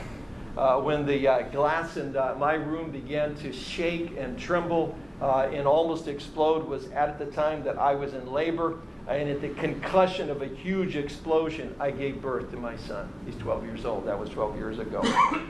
Uh, when the uh, glass in uh, my room began to shake and tremble and almost explode was at the time that I was in labor and at the concussion of a huge explosion, I gave birth to my son. He's 12 years old. That was 12 years ago.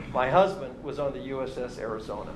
my husband was on the USS Arizona.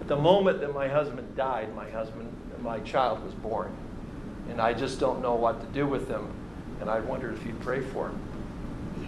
At the moment that my husband died, my husband, my child was born. And I just don't know what to do with him. And I wondered if you'd pray for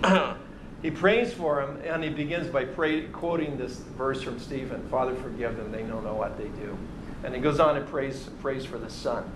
him. he prays for him, and he begins by pray, quoting this verse from Stephen Father, forgive them, they don't know what they do. And he goes on and prays, prays for the son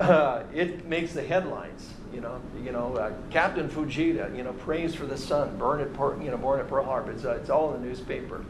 it makes the headlines. You know, you know, uh, Captain Fuchida, you know, prays for the son, born at, you know, born at Pearl Harbor. It's, uh, it's all in the newspaper.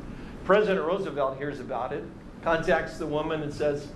President Roosevelt hears about it, contacts the woman and says,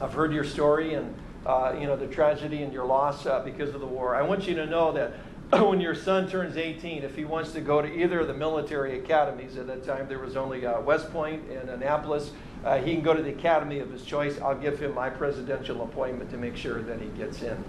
I've heard your story and uh, you know the tragedy and your loss uh, because of the war. I want you to know that when your son turns 18, if he wants to go to either of the military academies, at that time there was only uh, West Point and Annapolis, uh, he can go to the academy of his choice. I'll give him my presidential appointment to make sure that he gets in.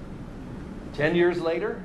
Ten years later,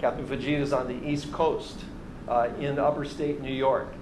Captain Fuchida is on the East Coast uh, in upper state New York.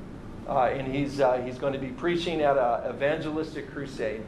Uh, and he's, uh, he's going to be preaching at an evangelistic crusade.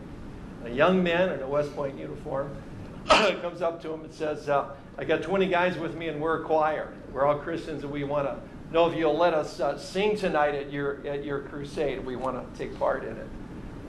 A young man in a West Point uniform comes up to him and says, uh, I got 20 guys with me and we're a choir. We're all Christians and we want to know if you'll let us uh, sing tonight at your, at your crusade. We want to take part in it.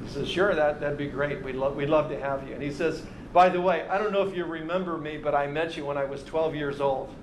He says, Sure, that, that'd be great. We'd, lo- we'd love to have you. And he says, By the way, I don't know if you remember me, but I met you when I was 12 years old.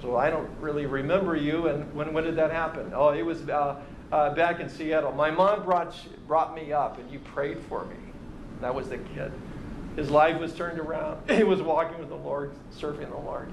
So I don't really remember you. And when, when did that happen? Oh, it was uh, uh, back in Seattle. My mom brought, brought me up and you prayed for me. That was the kid. His life was turned around. He was walking with the Lord, serving the Lord.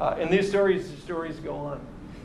Uh, and these stories, stories go on.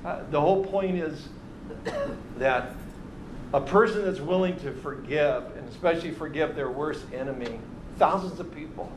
Uh, the whole point is that a person that's willing to forgive, and especially forgive their worst enemy, thousands of people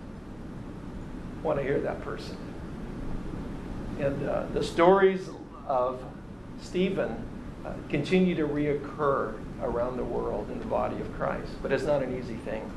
want to hear that person. And uh, the stories of Stephen uh, continue to reoccur around the world in the body of Christ. But it's not an easy thing.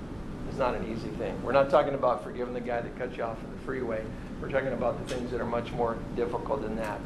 It's not an easy thing. We're not talking about forgiving the guy that cut you off in the freeway. We're talking about the things that are much more difficult than that.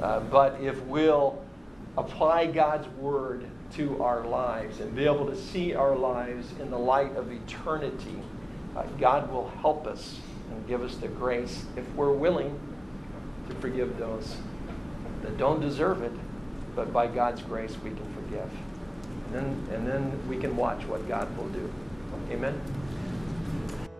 Uh, but if we'll apply God's word to our lives and be able to see our lives in the light of eternity, uh, God will help us and give us the grace if we're willing to forgive those that don't deserve it, but by God's grace we can forgive. And then, and then we can watch what God will do. Amen.